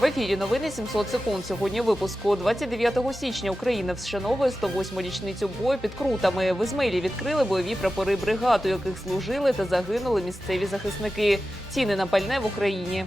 В ефірі новини 700 секунд. Сьогодні випуску 29 січня Україна вшановує 108 річницю бою під крутами. В Ізмаїлі відкрили бойові прапори бригад, у яких служили та загинули місцеві захисники. Ціни на пальне в Україні.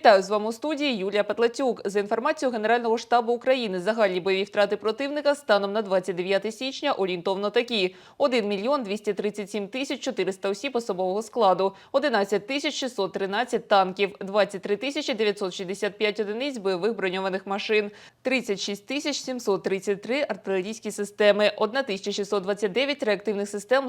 Вітаю з вами у студії Юлія Петлацюк. За інформацією Генерального штабу України, загальні бойові втрати противника станом на 29 січня орієнтовно такі: 1 мільйон 237 тисяч 400 осіб особового складу, 11 тисяч 613 танків, 23 тисячі 965 одиниць бойових броньованих машин, 36 тисяч 733 артилерійські системи, 1629 реактивних систем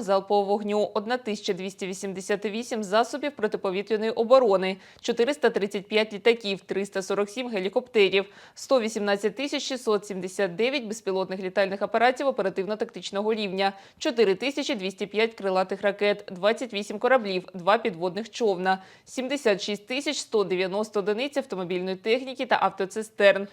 залпового вогню, 1288 засобів протиповітряної оборони, 435 літаків, 347 гелікоптерів, 118 тисяч 679 безпілотних літальних апаратів оперативно-тактичного рівня, 4205 крилатих ракет, 28 кораблів, 2 підводних човна, 76 тисяч 190 одиниць автомобільної техніки та автоцистерн,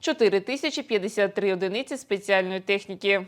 4053 одиниці спеціальної техніки.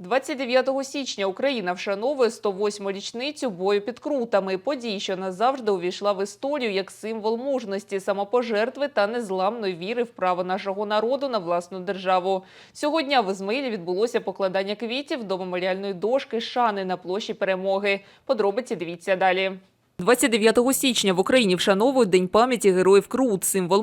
29 січня Україна вшановує 108 річницю бою під крутами. Подій, що назавжди увійшла в історію як символ мужності, самопожертви та незламної віри в право нашого народу на власну державу. Цього дня в Ізмаїлі відбулося покладання квітів до меморіальної дошки Шани на площі Перемоги. Подробиці дивіться далі. 29 січня в Україні вшановують День пам'яті героїв Крут, символ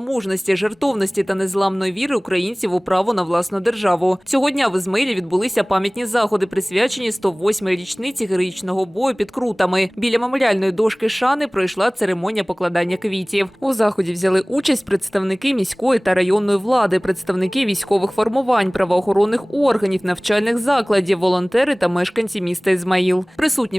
мужності, жертовності та незламної віри українців у право на власну державу. Цього дня в Ізмаїлі відбулися пам'ятні заходи, присвячені 108-й річниці героїчного бою під Крутами. Біля меморіальної дошки Шани пройшла церемонія покладання квітів. У заході взяли участь представники міської та районної влади, представники військових формувань, правоохоронних органів, навчальних закладів, волонтери та мешканці міста Ізмаїл. Присутні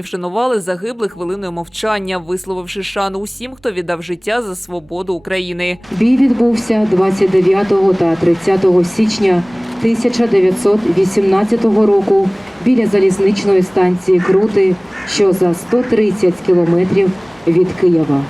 вшанували загиблих хвилиною мовчання, висловивши шану усім, хто віддав життя за свободу України. Бій відбувся 29 та 30 січня 1918 року біля залізничної станції Крути, що за 130 кілометрів від Києва.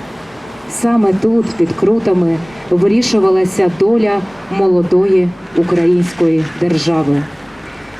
Саме тут, під Крутами, вирішувалася доля молодої української держави.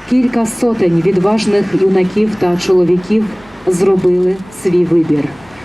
Кілька сотень відважних юнаків та чоловіків зробили свій вибір,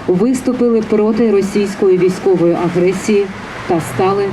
виступили проти російської військової агресії та стали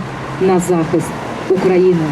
на захист України.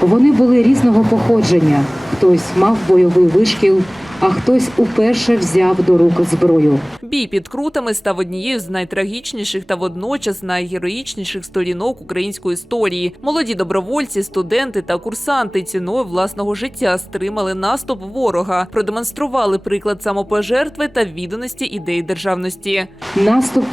Вони були різного походження. Хтось мав бойовий вишкіл, а хтось уперше взяв до рук зброю. Бій під крутами став однією з найтрагічніших та водночас найгероїчніших сторінок української історії. Молоді добровольці, студенти та курсанти ціною власного життя стримали наступ ворога, продемонстрували приклад самопожертви та відданості ідеї державності. Наступ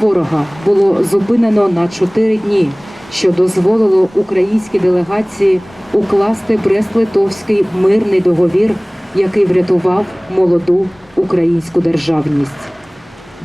ворога було зупинено на чотири дні, що дозволило українській делегації укласти Брест-Литовський мирний договір, який врятував молоду українську державність.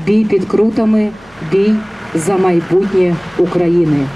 Бій під крутами, бій за майбутнє України.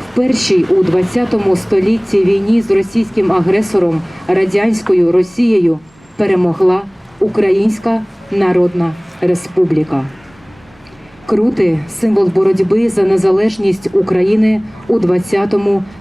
В першій у 20 столітті війні з російським агресором радянською Росією перемогла Українська Народна Республіка. Крути символ боротьби за незалежність України у 20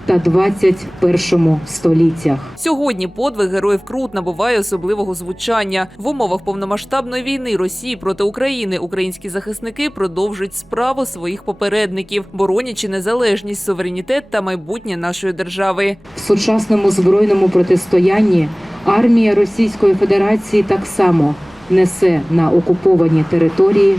та 21 століттях. Сьогодні подвиг героїв Крут набуває особливого звучання. В умовах повномасштабної війни Росії проти України українські захисники продовжують справу своїх попередників, боронячи незалежність, суверенітет та майбутнє нашої держави. В сучасному збройному протистоянні армія Російської Федерації так само несе на окуповані території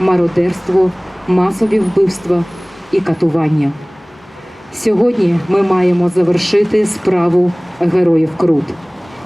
мародерство, масові вбивства і катування. Сьогодні ми маємо завершити справу героїв Крут.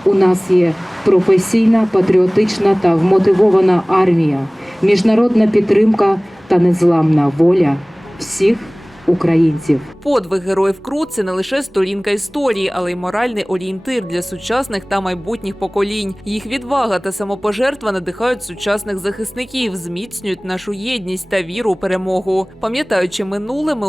У нас є професійна, патріотична та вмотивована армія, міжнародна підтримка та незламна воля всіх українців. Подвиг героїв Крут це не лише сторінка історії, але й моральний орієнтир для сучасних та майбутніх поколінь. Їх відвага та самопожертва надихають сучасних захисників, зміцнюють нашу єдність та віру у перемогу. Пам'ятаючи минуле, ми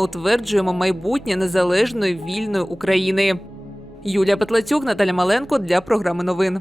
утверджуємо майбутнє незалежної вільної України. Юлія Петлацюк, Наталя Маленко для програми новин.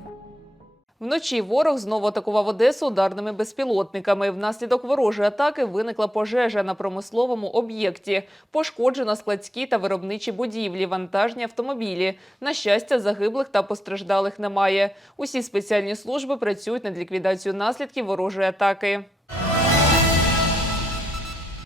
Вночі ворог знову атакував Одесу ударними безпілотниками. Внаслідок ворожої атаки виникла пожежа на промисловому об'єкті. Пошкоджено складські та виробничі будівлі, вантажні автомобілі. На щастя, загиблих та постраждалих немає. Усі спеціальні служби працюють над ліквідацією наслідків ворожої атаки.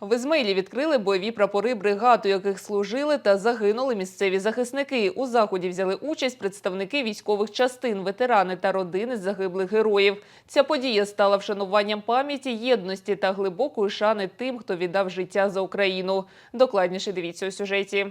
В Ізмаїлі відкрили бойові прапори бригад, у яких служили та загинули місцеві захисники. У заході взяли участь представники військових частин, ветерани та родини загиблих героїв. Ця подія стала вшануванням пам'яті, єдності та глибокої шани тим, хто віддав життя за Україну. Докладніше дивіться у сюжеті.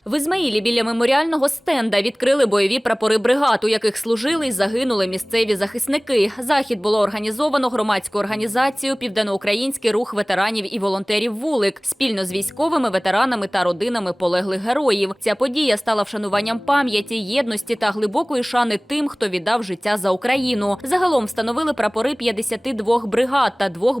В Ізмаїлі біля меморіального стенда відкрили бойові прапори бригад, у яких служили й загинули місцеві захисники. Захід було організовано громадською організацією Південноукраїнський рух ветеранів і волонтерів Вулик спільно з військовими ветеранами та родинами полеглих героїв. Ця подія стала вшануванням пам'яті, єдності та глибокої шани тим, хто віддав життя за Україну. Загалом встановили прапори 52 бригад та двох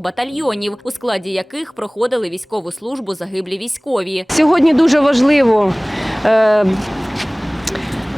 батальйонів, у складі яких проходили військову службу загиблі військові. Сьогодні дуже важливо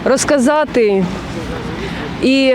розказати і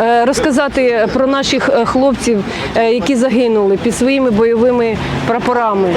е, розказати про наших е, хлопців, е, які загинули під своїми бойовими прапорами.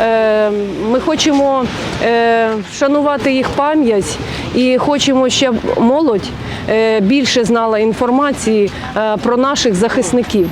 Е, Ми хочемо е, вшанувати їх пам'ять і хочемо, щоб молодь е, більше знала інформації е, про наших захисників.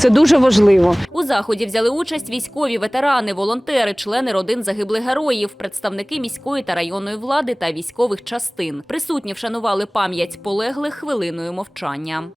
Це дуже важливо. У заході взяли участь військові ветерани, волонтери, члени родин загиблих героїв, представники міської та районної влади та військових частин. Присутні вшанували пам'ять полеглих хвилиною мовчання.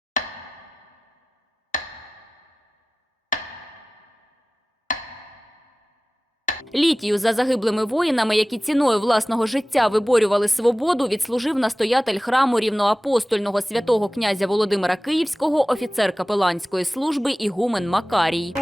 Літію за загиблими воїнами, які ціною власного життя виборювали свободу, відслужив настоятель храму рівноапостольного святого князя Володимира Київського, офіцер капеланської служби Ігумен Макарій.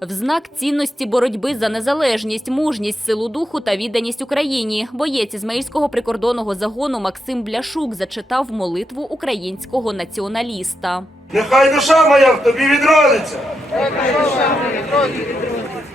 В знак цінності боротьби за незалежність, мужність, силу духу та відданість Україні боєць Ізмаїльського прикордонного загону Максим Бляшук зачитав молитву українського націоналіста. Нехай душа моя в тобі відродиться.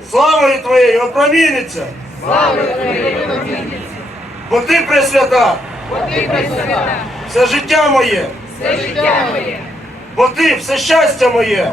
Славою твоєю опроміниться. Бо ти пресвята. Все життя моє. Бо ти все щастя моє.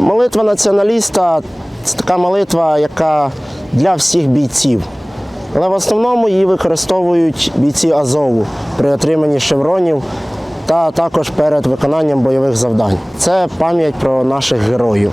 Молитва націоналіста це така молитва, яка для всіх бійців. Але в основному її використовують бійці Азову при отриманні шевронів та також перед виконанням бойових завдань. Це пам'ять про наших героїв.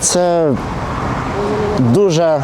Це дуже,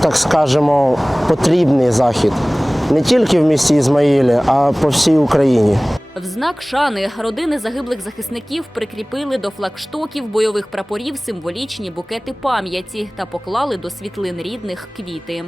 так скажемо, потрібний захід не тільки в місті Ізмаїлі, а по всій Україні. В знак шани родини загиблих захисників прикріпили до флагштоків бойових прапорів символічні букети пам'яті та поклали до світлин рідних квіти.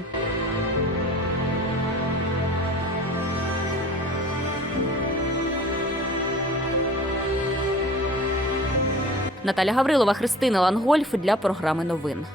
Наталя Гаврилова, Христина Лангольф для програми новин.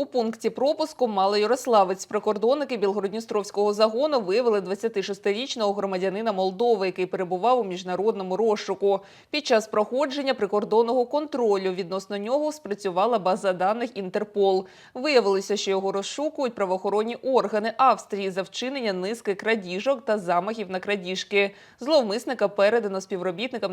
У пункті пропуску Малий Ярославець прикордонники Білгородністровського загону виявили 26-річного громадянина Молдови, який перебував у міжнародному розшуку. Під час проходження прикордонного контролю відносно нього спрацювала база даних Інтерпол. Виявилося, що його розшукують правоохоронні органи Австрії за вчинення низки крадіжок та замахів на крадіжки. Зловмисника передано співробітникам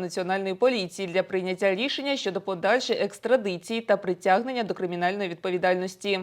національної поліції для прийняття рішення щодо подальшої екстрадиції та притягнення до кримінальної відповідальності.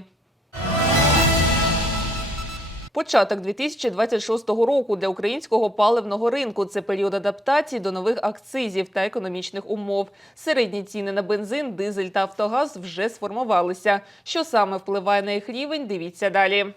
Початок 2026 року для українського паливного ринку це період адаптації до нових акцизів та економічних умов. Середні ціни на бензин, дизель та автогаз вже сформувалися. Що саме впливає на їх рівень? Дивіться далі.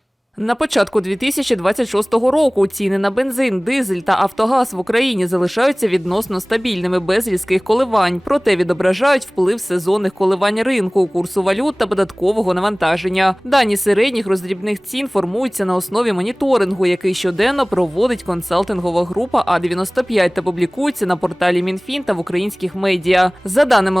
На початку 2026 року ціни на бензин, дизель та автогаз в Україні залишаються відносно стабільними без різких коливань, проте відображають вплив сезонних коливань ринку, курсу валют та податкового навантаження. Дані середніх роздрібних цін формуються на основі моніторингу, який щоденно проводить консалтингова група А95 та публікується на порталі Мінфін та в українських медіа. За даними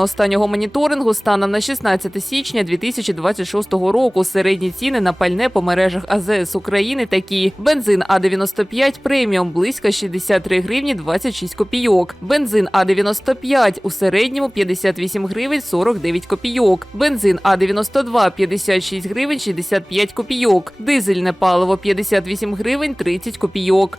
останнього моніторингу, станом на 16 січня 2026 року середні ціни на пальне по мережах АЗС АЗС України такі: бензин А95 преміум близько 63 гривні 26 копійок. Бензин А95 у середньому 58 гривень 49 копійок. Бензин А92 56 гривень 65 копійок. Дизельне паливо 58 гривень 30 копійок.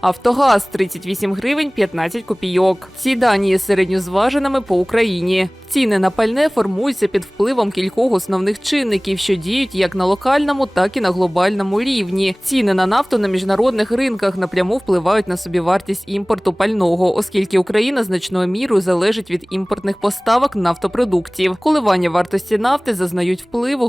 Автогаз 38 гривень 15 копійок. Ці дані є середньозваженими по Україні. Ціни на пальне формуються під впливом кількох основних чинників, що діють як на локальному, так і на глобальному рівні. Ціни на нафту на міжнародних ринках напряму впливають на собівартість імпорту пального, оскільки Україна значною мірою залежить від імпортних поставок нафтопродуктів. Коливання вартості нафти зазнають впливу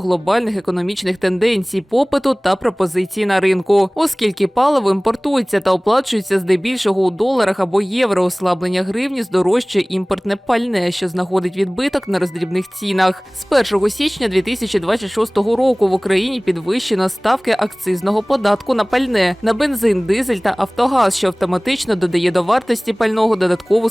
глобальних економічних тенденцій, попиту та пропозиції на ринку, оскільки паливо імпортується та оплачується здебільшого у доларах або євро. Ослаблення гривні здорожчує імпортне пальне, що знаходить відбиток на роздрібних цінах. З 1 січня 2026 року в Україні підвищено ставки акцизного податку на пальне на бензин, дизель та автогаз, що автоматично додає до вартості пального додаткову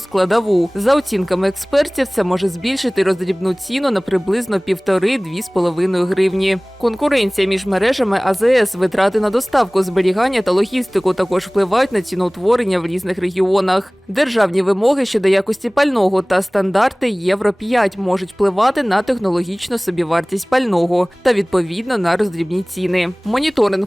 складову. За оцінками експертів, це може збільшити роздрібну ціну на приблизно півтори-дві з половиною гривні. Конкуренція між мережами АЗС, витрати на доставку, зберігання та логістику також впливають на ціноутворення в різних регіонах. Державні вимоги щодо якості пального та стандарти Євро 5 можуть впливати на технологічну собівартість пального та відповідно на роздрібні ціни. Моніторинг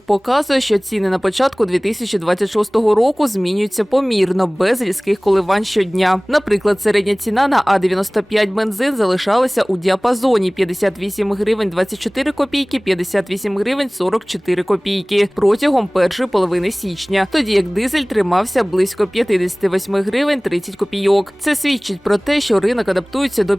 показує, що ціни на початку 2026 року змінюються помірно, без різких коливань щодня. Наприклад, середня ціна на А95 бензин залишалася у діапазоні 58 гривень 24 копійки, 58 гривень 44 копійки протягом першої половини січня, тоді як дизель тримався близько 58 гривень 30 копійок. Це свідчить про те, що ринок адаптується до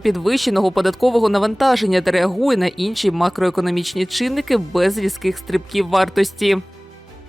підвищеного податкового навантаження та реагує на інші макроекономічні чинники без різких стрибків вартості.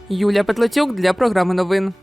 Юлія Петлетюк для програми новин.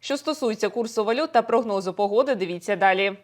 Що стосується курсу валют та прогнозу погоди, дивіться далі.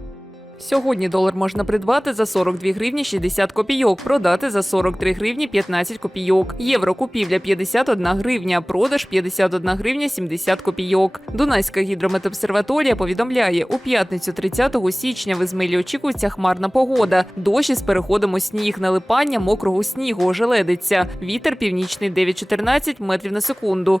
Сьогодні долар можна придбати за 42 гривні 60 копійок, продати за 43 гривні 15 копійок. Євро купівля 51 гривня, продаж 51 гривня 70 копійок. Дунайська гідрометобсерваторія повідомляє, у п'ятницю 30 січня в Ізмаїлі очікується хмарна погода. Дощ із переходом у сніг, налипання мокрого снігу, ожеледиться. Вітер північний 9-14 метрів на секунду.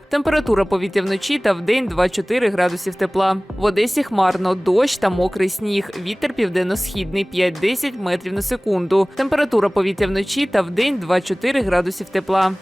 Температура повітря вночі та вдень 2-4 градусів тепла. В Одесі хмарно, дощ та мокрий сніг. Вітер південно-східний 5-10 метрів на секунду. Температура повітря вночі та вдень 2-4 градусів тепла.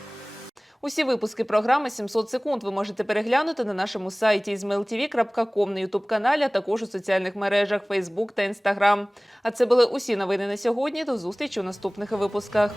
Усі випуски програми «700 секунд ви можете переглянути на нашому сайті izmailtv.com, на ютуб-каналі, а також у соціальних мережах Facebook та Instagram. А це були усі новини на сьогодні. До зустрічі у наступних випусках.